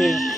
you.